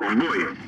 В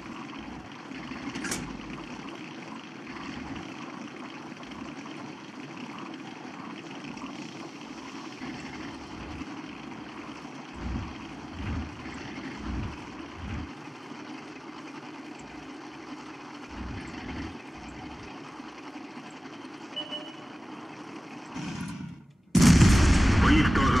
их тоже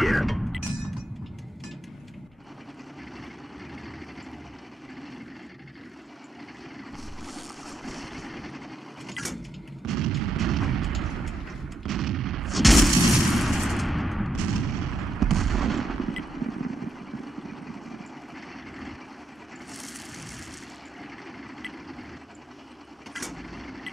here.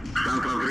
Então,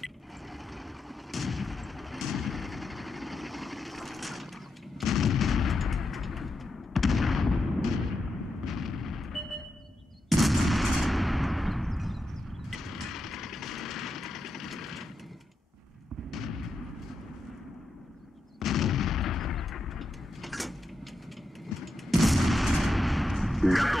Católica.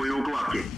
apoiou o Klopp.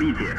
Пробитие.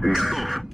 Готов.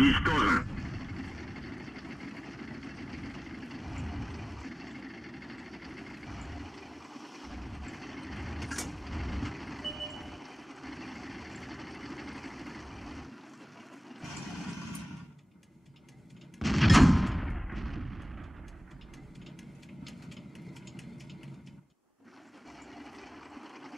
уничтожен.